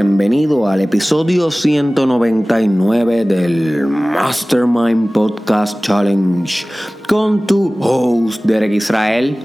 Bienvenido al episodio 199 del Mastermind Podcast Challenge con tu host Derek Israel.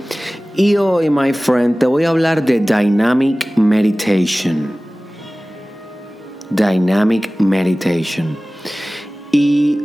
Y hoy, my friend, te voy a hablar de Dynamic Meditation. Dynamic Meditation. Y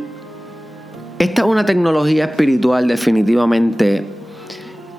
esta es una tecnología espiritual definitivamente.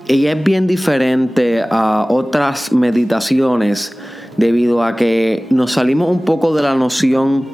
Ella es bien diferente a otras meditaciones debido a que nos salimos un poco de la noción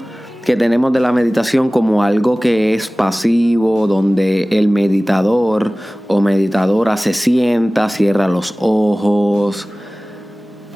que tenemos de la meditación como algo que es pasivo, donde el meditador o meditadora se sienta, cierra los ojos,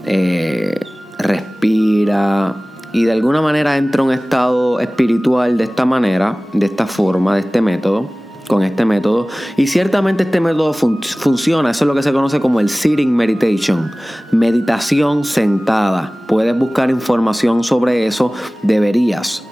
eh, respira y de alguna manera entra a un estado espiritual de esta manera, de esta forma, de este método con este método. Y ciertamente este método funciona, eso es lo que se conoce como el sitting meditation, meditación sentada. Puedes buscar información sobre eso, deberías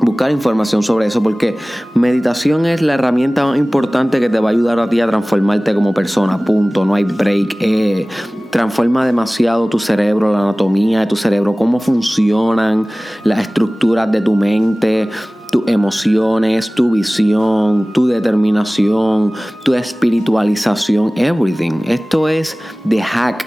buscar información sobre eso porque meditación es la herramienta más importante que te va a ayudar a ti a transformarte como persona, punto, no hay break. Eh, transforma demasiado tu cerebro, la anatomía de tu cerebro, cómo funcionan las estructuras de tu mente, tus emociones, tu visión, tu determinación, tu espiritualización, everything. Esto es de hack,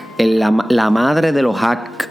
la, la madre de los hacks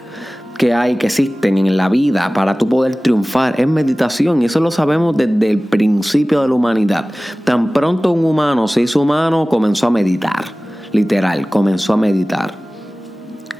que hay, que existen en la vida para tu poder triunfar, es meditación. Y eso lo sabemos desde el principio de la humanidad. Tan pronto un humano se hizo humano, comenzó a meditar. Literal, comenzó a meditar.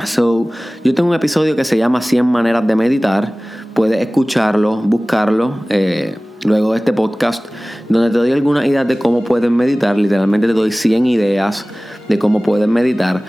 So, yo tengo un episodio que se llama 100 maneras de meditar. Puedes escucharlo, buscarlo. Eh, luego de este podcast, donde te doy algunas ideas de cómo puedes meditar. Literalmente te doy 100 ideas de cómo puedes meditar.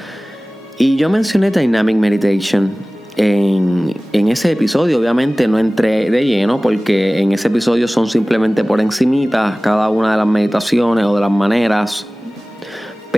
Y yo mencioné Dynamic Meditation en, en, ese episodio. Obviamente no entré de lleno porque en ese episodio son simplemente por encimita cada una de las meditaciones o de las maneras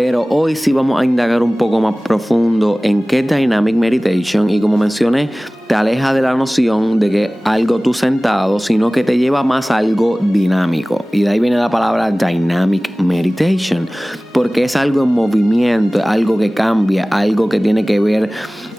pero hoy sí vamos a indagar un poco más profundo en qué es Dynamic Meditation y como mencioné, te aleja de la noción de que algo tú sentado, sino que te lleva más a algo dinámico. Y de ahí viene la palabra Dynamic Meditation, porque es algo en movimiento, algo que cambia, algo que tiene que ver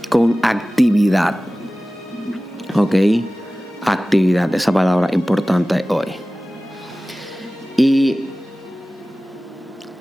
con actividad. ¿Ok? Actividad, esa palabra importante hoy. Y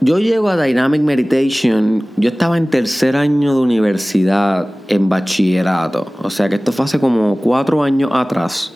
yo llego a Dynamic Meditation, yo estaba en tercer año de universidad en bachillerato, o sea que esto fue hace como cuatro años atrás.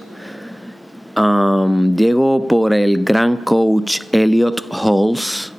llego por el gran coach Elliot Halls.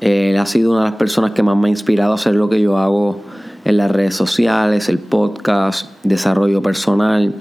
Él ha sido una de las personas que más me ha inspirado a hacer lo que yo hago en las redes sociales, el podcast, desarrollo personal.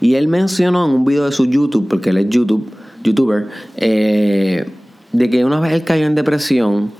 Y él mencionó en un video de su YouTube, porque él es YouTube, youtuber, eh, de que una vez él cayó en depresión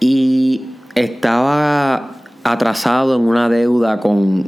y estaba atrasado en una deuda con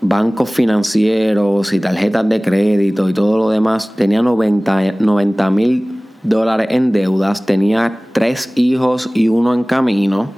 bancos financieros y tarjetas de crédito y todo lo demás, tenía 90 mil dólares en deudas, tenía tres hijos y uno en camino,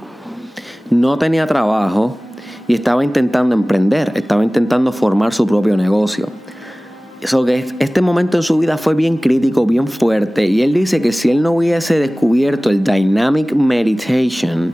no tenía trabajo y estaba intentando emprender, estaba intentando formar su propio negocio. Eso que este momento en su vida fue bien crítico, bien fuerte. Y él dice que si él no hubiese descubierto el Dynamic Meditation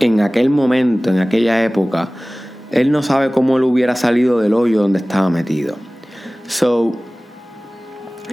en aquel momento, en aquella época, él no sabe cómo él hubiera salido del hoyo donde estaba metido. So,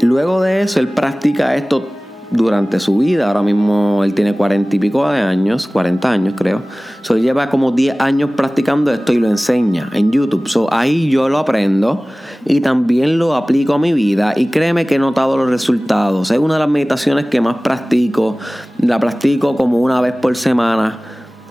luego de eso, él practica esto durante su vida. Ahora mismo él tiene cuarenta y pico de años, 40 años creo. So, lleva como 10 años practicando esto y lo enseña en YouTube. So, ahí yo lo aprendo y también lo aplico a mi vida y créeme que he notado los resultados. Es una de las meditaciones que más practico. La practico como una vez por semana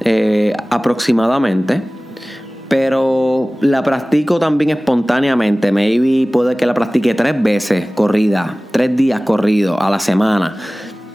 eh, aproximadamente. Pero la practico también espontáneamente. Maybe puede que la practique tres veces corrida, tres días corrido a la semana.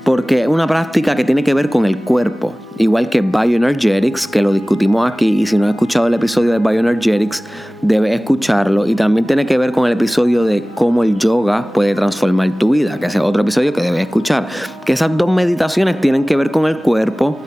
Porque es una práctica que tiene que ver con el cuerpo. Igual que Bioenergetics, que lo discutimos aquí. Y si no has escuchado el episodio de Bioenergetics, debes escucharlo. Y también tiene que ver con el episodio de cómo el yoga puede transformar tu vida. Que ese es otro episodio que debes escuchar. Que esas dos meditaciones tienen que ver con el cuerpo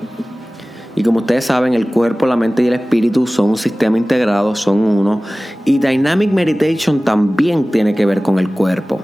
y como ustedes saben, el cuerpo, la mente y el espíritu son un sistema integrado, son uno. Y Dynamic Meditation también tiene que ver con el cuerpo.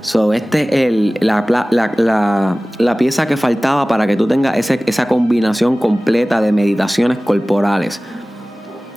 So, este es el, la, pieza que faltaba para que tú tengas esa combinación completa de meditaciones corporales.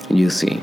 You see.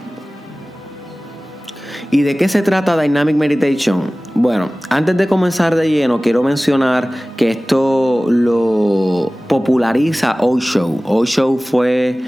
¿Y de qué se trata Dynamic Meditation? Bueno, antes de comenzar de lleno, quiero mencionar que esto lo populariza Osho. Osho fue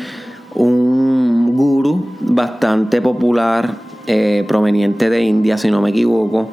un guru bastante popular, eh, proveniente de India, si no me equivoco.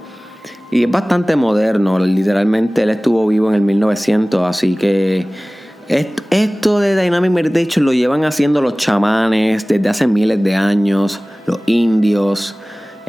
Y es bastante moderno, literalmente él estuvo vivo en el 1900, así que esto de Dynamic Meditation lo llevan haciendo los chamanes desde hace miles de años, los indios,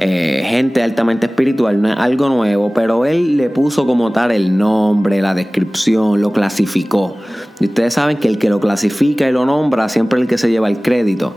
eh, gente altamente espiritual, no es algo nuevo, pero él le puso como tal el nombre, la descripción, lo clasificó. Y ustedes saben que el que lo clasifica y lo nombra siempre es el que se lleva el crédito,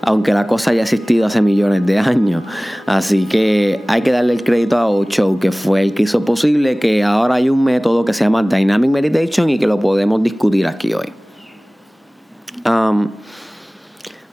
aunque la cosa haya existido hace millones de años. Así que hay que darle el crédito a Ocho, que fue el que hizo posible que ahora hay un método que se llama Dynamic Meditation y que lo podemos discutir aquí hoy.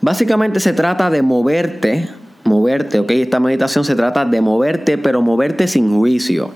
Básicamente se trata de moverte moverte, ¿ok? Esta meditación se trata de moverte, pero moverte sin juicio.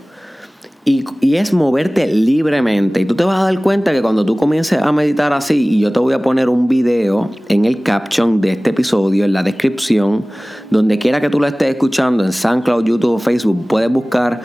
Y, es moverte libremente. Y tú te vas a dar cuenta que cuando tú comiences a meditar así, y yo te voy a poner un video en el caption de este episodio, en la descripción, donde quiera que tú lo estés escuchando, en SoundCloud, YouTube o Facebook, puedes buscar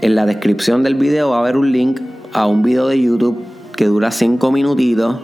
en la descripción del video, va a haber un link a un video de YouTube que dura 5 minutitos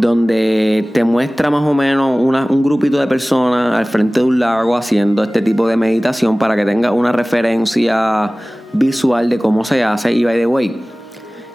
donde te muestra más o menos un grupito de personas al frente de un lago haciendo este tipo de meditación para que tengas una referencia visual de cómo se hace. Y by the way,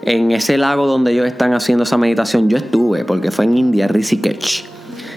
en ese lago donde ellos están haciendo esa meditación, yo estuve, porque fue en India, Rishikesh.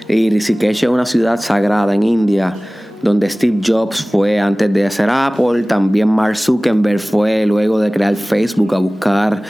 Y Rishikesh es una ciudad sagrada en India donde Steve Jobs fue antes de hacer Apple, también Mark Zuckerberg fue luego de crear Facebook a buscar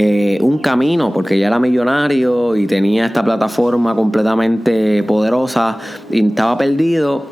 eh, un camino, porque ya era millonario y tenía esta plataforma completamente poderosa y estaba perdido.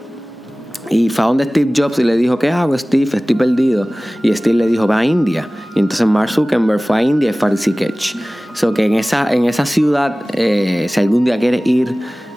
Y fue a donde Steve Jobs y le dijo, ¿qué hago Steve? Estoy perdido. Y Steve le dijo, va a India. Y entonces Mark Zuckerberg fue a India y fue a Rishikesh. So que en esa, en esa ciudad, eh, si algún día quieres ir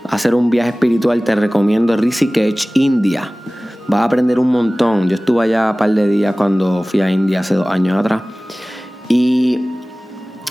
a hacer un viaje espiritual, te recomiendo Rishikesh, India. Vas a aprender un montón. Yo estuve allá un par de días cuando fui a India hace dos años atrás.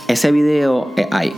Ese video es ahí.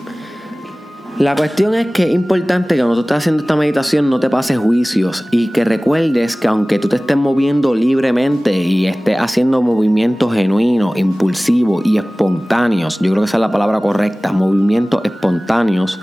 La cuestión es que es importante que cuando tú estás haciendo esta meditación no te pases juicios y que recuerdes que aunque tú te estés moviendo libremente y estés haciendo movimientos genuinos, impulsivos y espontáneos, yo creo que esa es la palabra correcta, movimientos espontáneos,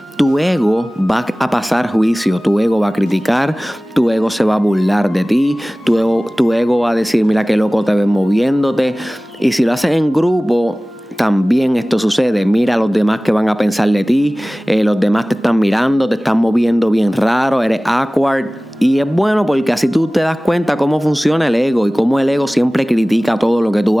tu ego va a pasar juicio, tu ego va a criticar, tu ego se va a burlar de ti, tu ego, tu ego va a decir, mira qué loco te ves moviéndote. Y si lo haces en grupo, también esto sucede. Mira a los demás que van a pensar de ti. Eh, los demás te están mirando, te están moviendo bien raro, eres awkward. Y es bueno porque así tú te das cuenta cómo funciona el ego y cómo el ego siempre critica todo lo que tú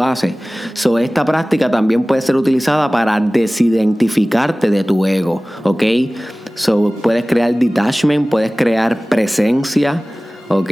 haces. So, esta práctica también puede ser utilizada para desidentificarte de tu ego, ¿ok? So, puedes crear detachment, puedes crear presencia, ¿ok?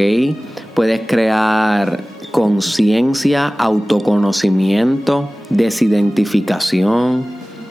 Puedes crear conciencia, autoconocimiento, desidentificación,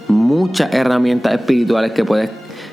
muchas herramientas espirituales que puedes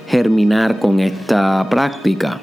germinar con esta práctica.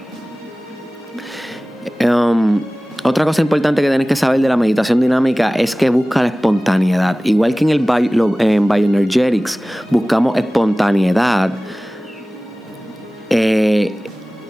Um, otra cosa importante que tienes que saber de la meditación dinámica es que busca la espontaneidad. Igual que en el en Bioenergetics buscamos espontaneidad, eh,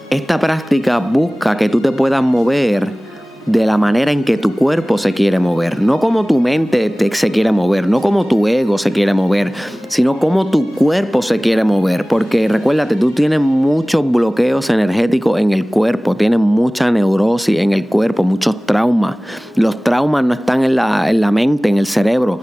esta práctica busca que tú te puedas mover de la manera en que tu cuerpo se quiere mover, no como tu mente se quiere mover, no como tu ego se quiere mover, sino como tu cuerpo se quiere mover, porque recuérdate, tú tienes muchos bloqueos energéticos en el cuerpo, tienes mucha neurosis en el cuerpo, muchos traumas. Los traumas no están en la, en la mente, en el cerebro,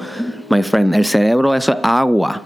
my friend, el cerebro eso es agua.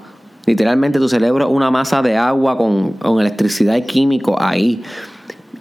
Literalmente tu cerebro es una masa de agua con, con electricidad y químico ahí.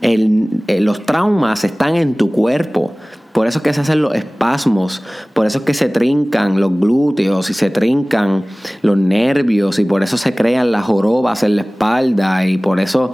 Eh, los traumas están en tu cuerpo. Por eso es que se hacen los espasmos, por eso es que se trincan los glúteos y se trincan los nervios y por eso se crean las jorobas en la espalda y por eso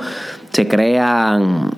se crean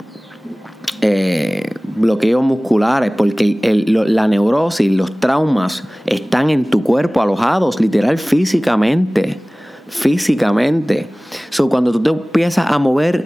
eh, bloqueos musculares, porque la neurosis, los traumas están en tu cuerpo alojados, literal físicamente, físicamente. So, cuando tú te empiezas a mover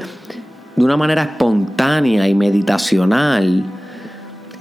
de una manera espontánea y meditacional,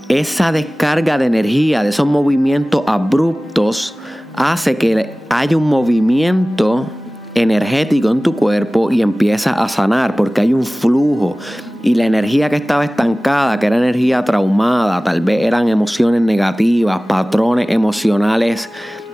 esa descarga de energía, de esos movimientos abruptos, hace que haya un movimiento energético en tu cuerpo y empieza a sanar porque hay un flujo. y la energía que estaba estancada, que era energía traumada, tal vez eran emociones negativas, patrones emocionales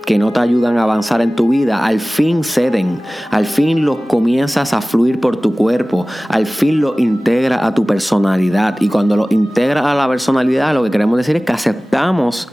que no te ayudan a avanzar en tu vida, al fin ceden, al fin los comienzas a fluir por tu cuerpo, al fin lo integra a tu personalidad. Y cuando lo integra a la personalidad, lo que queremos decir es que aceptamos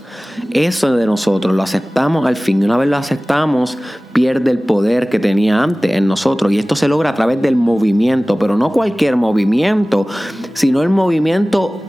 eso de nosotros, lo aceptamos al fin. Y una vez lo aceptamos, pierde el poder que tenía antes en nosotros. Y esto se logra a través del movimiento, pero no cualquier movimiento, sino el movimiento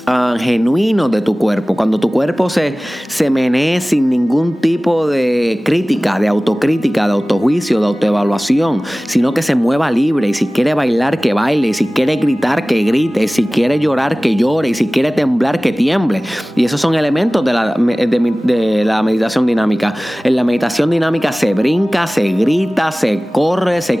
Ah, genuino de tu cuerpo, cuando tu cuerpo se, se menee sin ningún tipo de crítica, de autocrítica, de autojuicio, de autoevaluación, sino que se mueva libre y si quiere bailar, que baile, y si quiere gritar, que grite, y si quiere llorar, que llore, y si quiere temblar, que tiemble. Y esos son elementos de la, de la meditación dinámica. En la meditación dinámica se brinca, se grita, se corre, se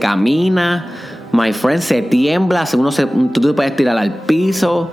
camina. My friend, se tiembla, uno tú te puedes tirar al piso.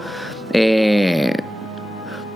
Eh,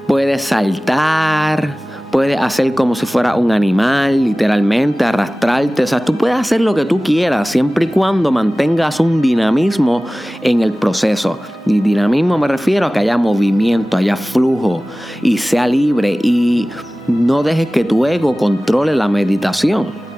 puedes saltar, puedes hacer como si fuera un animal, literalmente, arrastrarte. O sea, tú puedes hacer lo que tú quieras, siempre y cuando mantengas un dinamismo en el proceso. Y dinamismo me refiero a que haya movimiento, haya flujo y sea libre y no dejes que tu ego controle la meditación.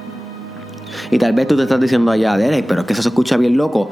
Y tal vez tú te estás diciendo allá, Derek, pero es que eso se escucha bien loco.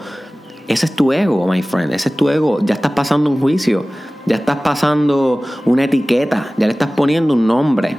Ese es tu ego, my friend. Ese es tu ego. Ya estás pasando un juicio. Ya estás pasando una etiqueta. Ya le estás poniendo un nombre.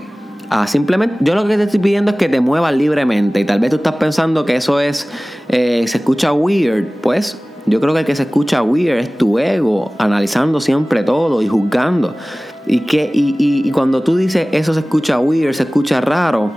Ah, simplemente, yo lo que te estoy pidiendo es que te muevas libremente. Y tal vez tú estás pensando que eso es. Eh, se escucha weird. Pues yo creo que el que se escucha weird es tu ego. Analizando siempre todo y juzgando. Y, que, y, cuando tú dices eso se escucha weird, se escucha raro.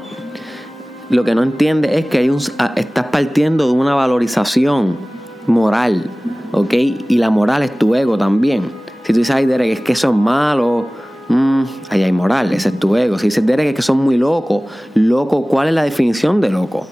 Lo que no entiendes es que hay un, ah, estás partiendo de una valorización moral, ¿ok? Y la moral es tu ego también. Si tú dices, ay, Derek, es que son malos, mmm, ahí hay moral, ese es tu ego. Si dices, Derek, es que son muy locos, loco, ¿cuál es la definición de loco?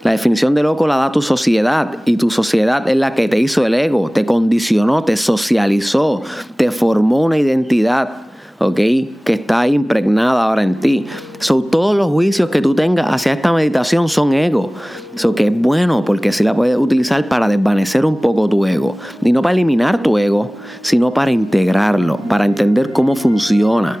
La definición de loco la da tu sociedad y tu sociedad es la que te hizo el ego, te condicionó, te socializó, te formó una identidad, ¿ok? Que está impregnada ahora en ti. So, todos los juicios que tú tengas hacia esta meditación son ego. Eso que es bueno porque así la puedes utilizar para desvanecer un poco tu ego. Y no para eliminar tu ego, sino para integrarlo, para entender cómo funciona.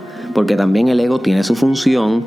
Porque también el ego tiene su función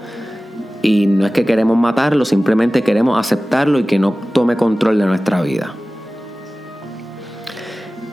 y no es que queremos matarlo, simplemente queremos aceptarlo y que no tome control de nuestra vida.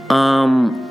Um,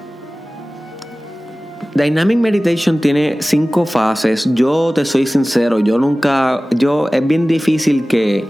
Dynamic Meditation tiene cinco fases. Yo te soy sincero, yo nunca, yo es bien difícil que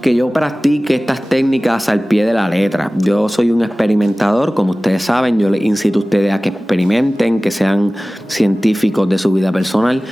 que yo practique estas técnicas al pie de la letra. Yo soy un experimentador, como ustedes saben, yo les incito a ustedes a que experimenten, que sean científicos de su vida personal.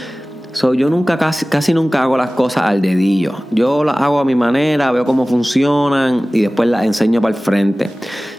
So, yo nunca, casi, casi nunca hago las cosas al dedillo. Yo las hago a mi manera, veo cómo funcionan y después las enseño para el frente.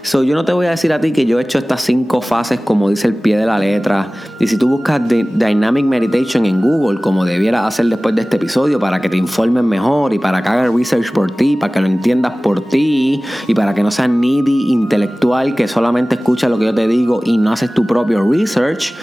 So, yo no te voy a decir a ti que yo he hecho estas cinco fases como dice el pie de la letra. Y si tú buscas Dynamic Meditation en Google, como debieras hacer después de este episodio, para que te informen mejor y para que hagas research por ti, para que lo entiendas por ti y para que no seas needy intelectual que solamente escucha lo que yo te digo y no haces tu propio research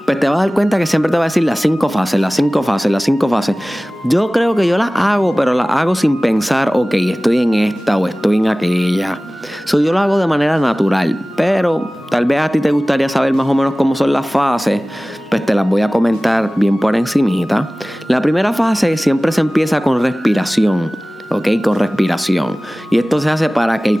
pues te vas a dar cuenta que siempre te va a decir las cinco fases, las cinco fases, las cinco fases. Yo creo que yo las hago, pero las hago sin pensar, ok, estoy en esta o estoy en aquella. So, yo lo hago de manera natural, pero tal vez a ti te gustaría saber más o menos cómo son las fases, pues te las voy a comentar bien por encimita. La primera fase siempre se empieza con respiración. ¿ok? Con respiración. Y esto se hace para que el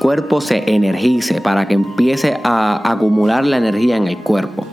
cuerpo se energice, para que empiece a acumular la energía en el cuerpo.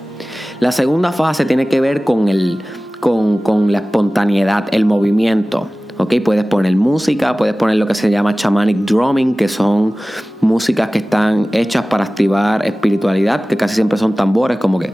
La segunda fase tiene que ver con, el, con, la espontaneidad, el movimiento. ¿ok? Puedes poner música, puedes poner lo que se llama shamanic drumming, que son músicas que están hechas para activar espiritualidad, que casi siempre son tambores, como que.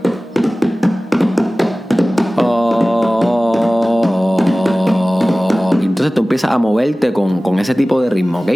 Oh, entonces tú empiezas a moverte con, con ese tipo de ritmo, ¿ok?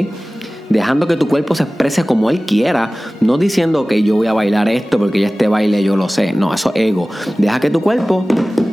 Dejando que tu cuerpo se exprese como él quiera, no diciendo que yo voy a bailar esto porque ya este baile yo lo sé, no, eso es ego. Deja que tu cuerpo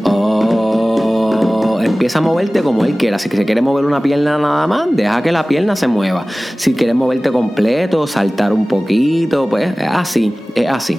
oh, empieza a moverte como él quiera. Si se quiere mover una pierna nada más, deja que la pierna se mueva. Si quieres moverte completo, saltar un poquito, pues es así, es así.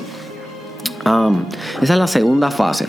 Um, esa es la segunda fase.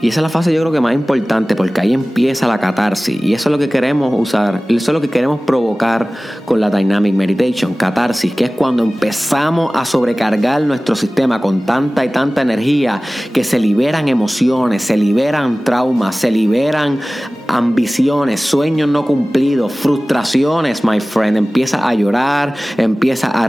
Y esa es la fase yo creo que más importante porque ahí empieza la catarsis. Y eso es lo que queremos usar, eso es lo que queremos provocar con la Dynamic Meditation, catarsis, que es cuando empezamos a sobrecargar nuestro sistema con tanta y tanta energía que se liberan emociones, se liberan traumas, se liberan ambiciones, sueños no cumplidos, frustraciones, my friend. Empieza a llorar, empieza a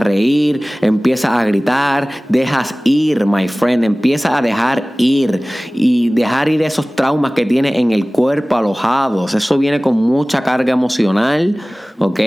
reír, empieza a gritar, dejas ir, my friend. Empieza a dejar ir y dejar ir esos traumas que tiene en el cuerpo alojados. Eso viene con mucha carga emocional, ¿ok?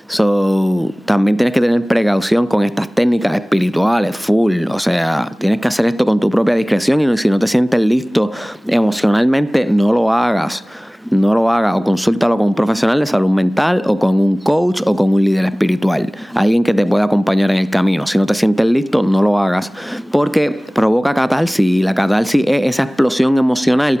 So, también tienes que tener precaución con estas técnicas espirituales, full. O sea, tienes que hacer esto con tu propia discreción y si no te sientes listo emocionalmente, no lo hagas no lo haga o consúltalo con un profesional de salud mental o con un coach o con un líder espiritual, alguien que te pueda acompañar en el camino. Si no te sientes listo, no lo hagas porque provoca catarsis y la catarsis es esa explosión emocional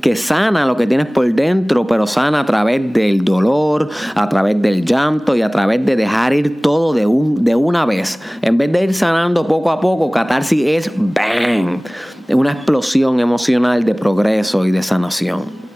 que sana lo que tienes por dentro, pero sana a través del dolor, a través del llanto y a través de dejar ir todo de, un, de una vez. En vez de ir sanando poco a poco, catarsis es bang, una explosión emocional de progreso y de sanación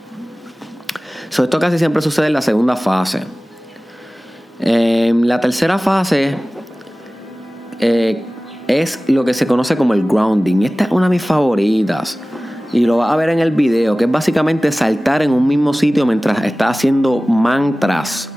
esto casi siempre sucede en la segunda fase. En la tercera fase eh, es lo que se conoce como el grounding. Esta es una de mis favoritas. Y lo vas a ver en el video, que es básicamente saltar en un mismo sitio mientras estás haciendo mantras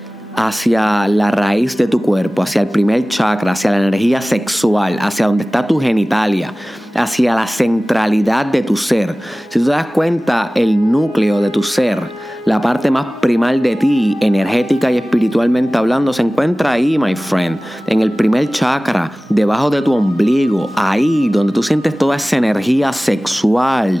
hacia la raíz de tu cuerpo, hacia el primer chakra, hacia la energía sexual, hacia donde está tu genitalia, hacia la centralidad de tu ser. Si tú te das cuenta, el núcleo de tu ser, la parte más primal de ti, energética y espiritualmente hablando, se encuentra ahí, my friend, en el primer chakra, debajo de tu ombligo, ahí donde tú sientes toda esa energía sexual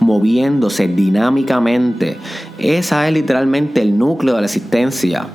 moviéndose dinámicamente. Esa es literalmente el núcleo de la existencia.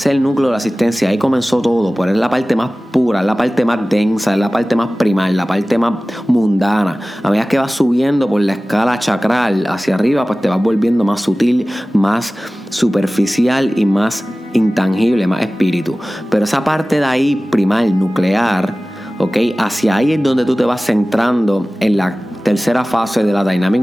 Es el núcleo de la asistencia. Ahí comenzó todo. Por es la parte más pura, la parte más densa, la parte más primal, la parte más mundana. A medida que vas subiendo por la escala chakral hacia arriba, pues te vas volviendo más sutil, más superficial y más intangible, más espíritu. Pero esa parte de ahí, primal, nuclear, ¿ok? Hacia ahí es donde tú te vas centrando en la tercera fase de la Dynamic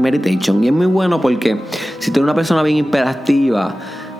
Meditation. Y es muy bueno porque si tú eres una persona bien hiperactiva,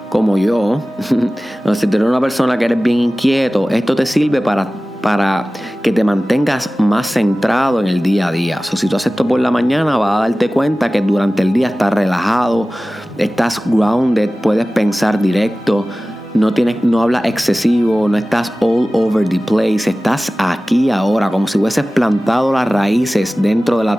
como yo, si tú eres una persona que eres bien inquieto, esto te sirve para, para que te mantengas más centrado en el día a día. O si tú haces esto por la mañana, vas a darte cuenta que durante el día estás relajado, estás grounded, puedes pensar directo, no, tienes, no hablas excesivo, no estás all over the place, estás aquí ahora, como si hubieses plantado las raíces dentro de la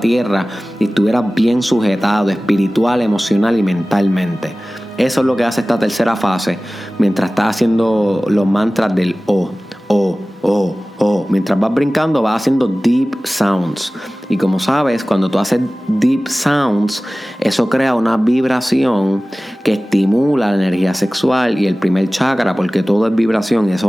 tierra y estuvieras bien sujetado espiritual, emocional y mentalmente. Eso es lo que hace esta tercera fase mientras estás haciendo los mantras del O, O, O, O. Mientras vas brincando vas haciendo deep sounds. Y como sabes, cuando tú haces deep sounds, eso crea una vibración que estimula la energía sexual y el primer chakra, porque todo es vibración y eso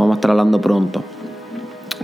vamos a estar hablando pronto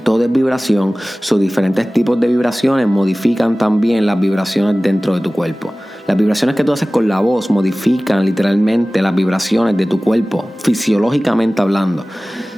todo es vibración, sus diferentes tipos de vibraciones modifican también las vibraciones dentro de tu cuerpo. Las vibraciones que tú haces con la voz modifican literalmente las vibraciones de tu cuerpo, fisiológicamente hablando.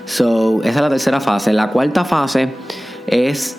So, esa es la tercera fase. La cuarta fase es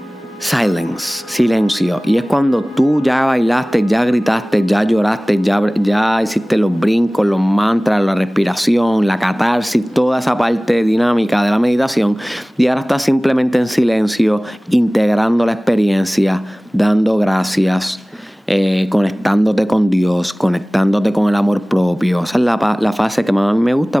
silence, silencio. Y es cuando tú ya bailaste, ya gritaste, ya lloraste, ya, hiciste los brincos, los mantras, la respiración, la catarsis, toda esa parte dinámica de la meditación. Y ahora estás simplemente en silencio, integrando la experiencia, dando gracias, eh, conectándote con Dios, conectándote con el amor propio. Esa es la, la fase que más a mí me gusta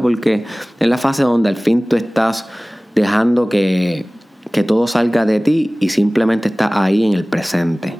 porque es la fase donde al fin tú estás dejando que, que todo salga de ti y simplemente estás ahí en el presente.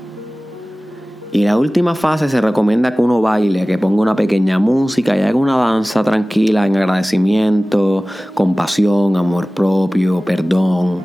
Y la última fase se recomienda que uno baile, que ponga una pequeña música y haga una danza tranquila en agradecimiento, compasión, amor propio, perdón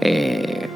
eh,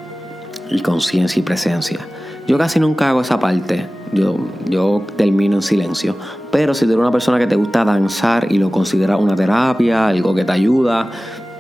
y conciencia y presencia. Yo casi nunca hago esa parte. Yo, yo termino en silencio. Pero si tú eres una persona que te gusta danzar y lo consideras una terapia, algo que te ayuda,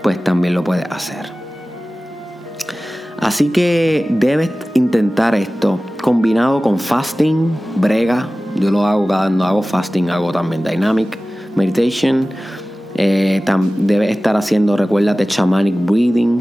pues también lo puedes hacer. Así que debes intentar esto combinado con fasting, brega. Yo lo hago cuando hago fasting, hago también dynamic meditation. Eh, debes estar haciendo, recuérdate, shamanic breathing.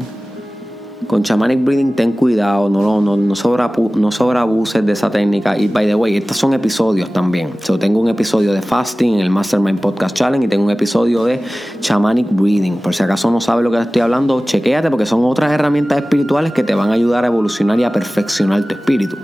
Con Shamanic Breathing ten cuidado, no, no, no, sobra, no sobreabuses de esa técnica. Y by the way, estos son episodios también. So, tengo un episodio de fasting en el Mastermind Podcast Challenge y tengo un episodio de Shamanic Breathing. Por si acaso no sabes lo que estoy hablando, chequéate porque son otras herramientas espirituales que te van a ayudar a evolucionar y a perfeccionar tu espíritu.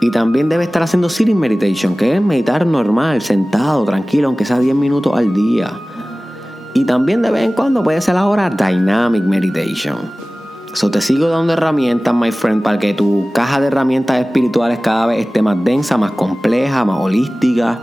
Y también debe estar haciendo sitting meditation, que es meditar normal, sentado, tranquilo, aunque sea 10 minutos al día. Y también de vez en cuando puede ser ahora dynamic meditation. So te sigo dando herramientas, my friend, para que tu caja de herramientas espirituales cada vez esté más densa, más compleja, más holística.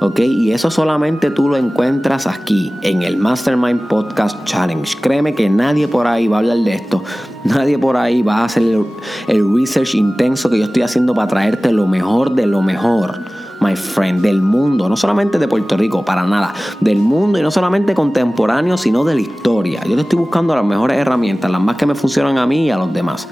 ¿Ok? Y eso solamente tú lo encuentras aquí, en el Mastermind Podcast Challenge. Créeme que nadie por ahí va a hablar de esto. Nadie por ahí va a hacer el research intenso que yo estoy haciendo para traerte lo mejor de lo mejor my friend, del mundo, no solamente de Puerto Rico, para nada, del mundo y no solamente contemporáneo, sino de la historia. Yo te estoy buscando las mejores herramientas, las más que me funcionan a mí y a los demás.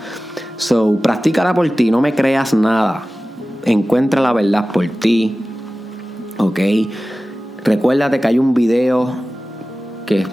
So, practícala por ti, no me creas nada. Encuentra la verdad por ti. ¿Ok? Recuérdate que hay un video que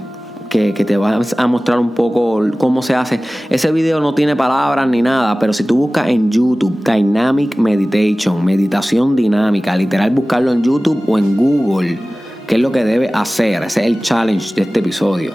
que, te va a mostrar un poco cómo se hace. Ese video no tiene palabras ni nada, pero si tú buscas en YouTube Dynamic Meditation, meditación dinámica, literal buscarlo en YouTube o en Google, qué es lo que debe hacer. Ese es el challenge de este episodio.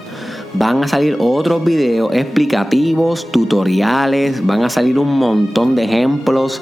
Van a salir otros videos explicativos, tutoriales, van a salir un montón de ejemplos.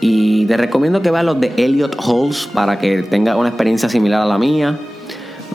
Y te recomiendo que veas los de Elliot Halls para que tengas una experiencia similar a la mía.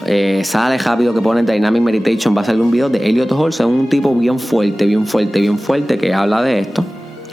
Eh, sale rápido que pone Dynamic Meditation. Va a salir un video de Elliot Horse, es un tipo bien fuerte, bien fuerte, bien fuerte que habla de esto.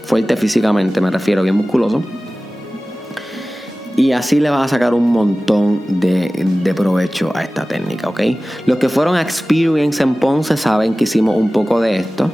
Fuerte físicamente, me refiero, bien musculoso. Y así le vas a sacar un montón de, de, provecho a esta técnica, ¿ok? Los que fueron a Experience en Ponce saben que hicimos un poco de esto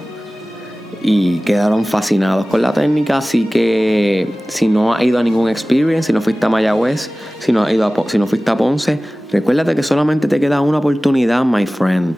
y quedaron fascinados con la técnica. Así que si no has ido a ningún experience, si no fuiste a Mayagüez, si no, has ido si no fuiste a Ponce, recuérdate que solamente te queda una oportunidad, my friend,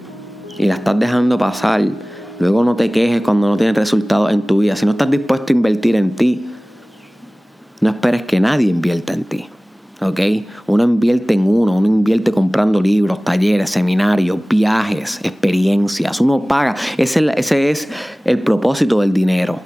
y la estás dejando pasar. Luego no te quejes cuando no tienes resultados en tu vida. Si no estás dispuesto a invertir en ti, no esperes que nadie invierta en ti. ¿Ok? Uno invierte en uno, uno invierte comprando libros, talleres, seminarios, viajes, experiencias. Uno paga. Ese, ese es el propósito del dinero.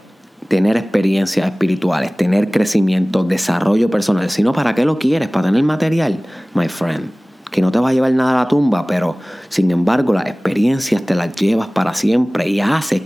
Tener experiencias espirituales, tener crecimiento, desarrollo personal. Si no, ¿para qué lo quieres? ¿Para tener material? My friend. Que no te va a llevar nada a la tumba, pero sin embargo las experiencias te las llevas para siempre y haces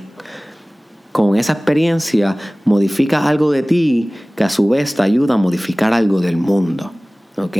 con esa experiencia modificas algo de ti que a su vez te ayuda a modificar algo del mundo. ¿Ok?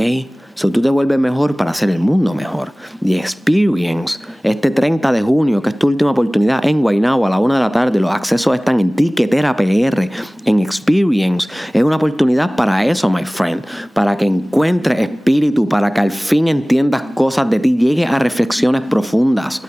So tú te vuelves mejor para hacer el mundo mejor. The Experience, este 30 de junio, que es tu última oportunidad en Guaynabo a la una de la tarde, los accesos están en Tiquetera PR, en Experience. Es una oportunidad para eso, my friend. Para que encuentres espíritu, para que al fin entiendas cosas de ti, llegues a reflexiones profundas.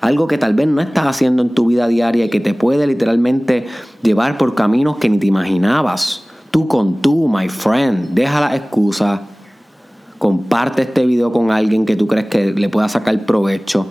Algo que tal vez no estás haciendo en tu vida diaria y que te puede literalmente llevar por caminos que ni te imaginabas. Tú con tú, my friend. Deja la excusa comparte este video con alguien que tú crees que le pueda sacar provecho,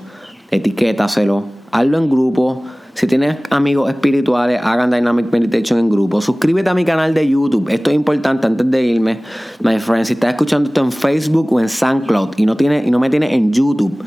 etiquétaselo, hazlo en grupo. Si tienes amigos espirituales, hagan Dynamic Meditation en grupo. Suscríbete a mi canal de YouTube. Esto es importante antes de irme. My friend, si estás escuchando esto en Facebook o en SoundCloud y no, tiene, y no me tienes en YouTube,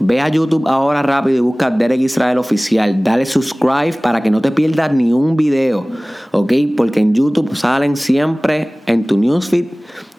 Ve a YouTube ahora rápido y busca Derek Israel Oficial. Dale subscribe para que no te pierdas ni un video. ¿Ok? Porque en YouTube salen siempre en tu newsfeed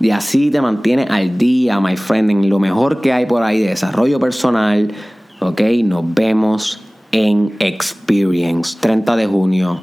y así te mantiene al día, my friend, en lo mejor que hay por ahí de desarrollo personal. ¿Ok? Nos vemos en Experience 30 de junio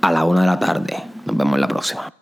a la una de la tarde. Nos vemos la próxima.